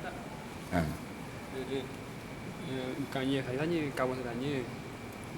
tak? Ha. Dia, dia, dia, bukannya saya tanya, kawan saya tanya.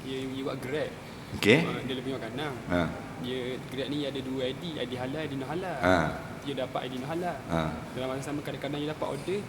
Dia, dia buat grab. Okey. Uh, dia lebih makanan. Ha. Dia grab ni ada dua ID, ID halal, ID non halal. Ha. Dia dapat ID non halal. Ha. Dalam masa sama kadang-kadang dia dapat order,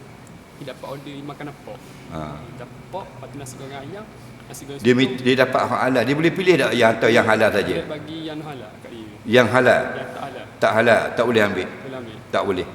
dia dapat order makanan pok. Ha. Dapat pok, lepas tu nasi goreng ayam, nasi goreng Dia sotong. mi- dia dapat halal. Dia boleh pilih tak yang atau yang halal Dia saja. bagi yang halal kat dia. Yang halal Yang tak halal, tak halal tak boleh ambil. boleh ambil. Tak boleh.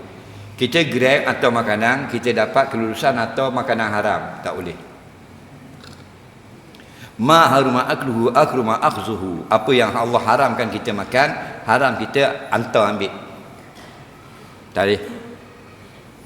Kita grab atau makanan kita dapat kelulusan atau makanan haram tak boleh. Ma haruma akluhu akruma akhzuhu. Apa yang Allah haramkan kita makan, haram kita hantar ambil. Tak boleh.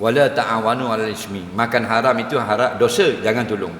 Wala ta'awanu 'alal ismi. Makan haram itu haram dosa, jangan tolong.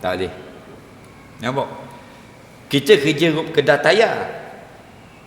Tak boleh. Nampak? Kita kerja kedai tayar.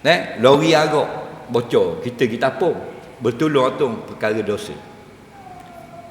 Eh, lori agak bocor, kita kita tapung. Bertolong atung perkara dosa.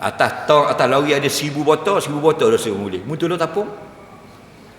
Atas tong atas lori ada seribu botol, seribu botol dosa pun boleh. Mu tapung.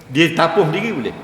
Dia tapung sendiri boleh.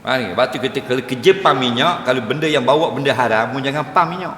Ha ni, lepas tu kita kalau kerja pam minyak, kalau benda yang bawa benda haram, mu jangan pam minyak.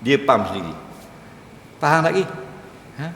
Dia pam sendiri. Faham tak lagi? Ha?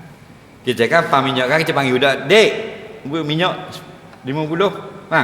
Kita kan pam minyak kan kita panggil budak, "Dek, buat minyak 50." Ha.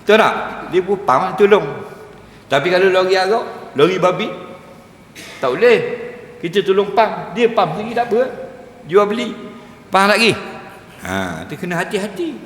Betul tak? Dia pun pam tolong. Tapi kalau lori agak, lori babi, tak boleh. Kita tolong pam. Dia pam sendiri tak apa. Jual beli. Tak lagi? Ha, tu kena hati-hati.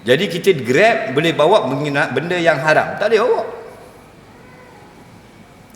Jadi kita grab boleh bawa benda yang haram. Tak boleh bawa.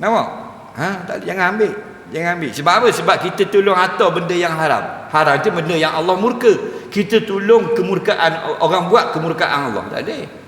Nampak? Ha, tak boleh. Jangan ambil. Jangan ambil. Sebab apa? Sebab kita tolong atur benda yang haram. Haram itu benda yang Allah murka. Kita tolong kemurkaan orang buat kemurkaan Allah. Tak boleh.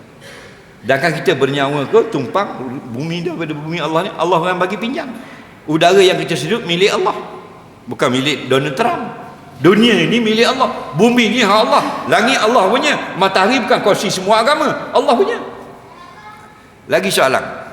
Sedangkan kita bernyawa ke tumpang bumi daripada bumi Allah ni Allah yang bagi pinjam. Udara yang kita sedup milik Allah. Bukan milik Donald Trump. Dunia ini milik Allah. Bumi ni hak Allah. Langit Allah punya. Matahari bukan kongsi semua agama. Allah punya. Lagi soalan.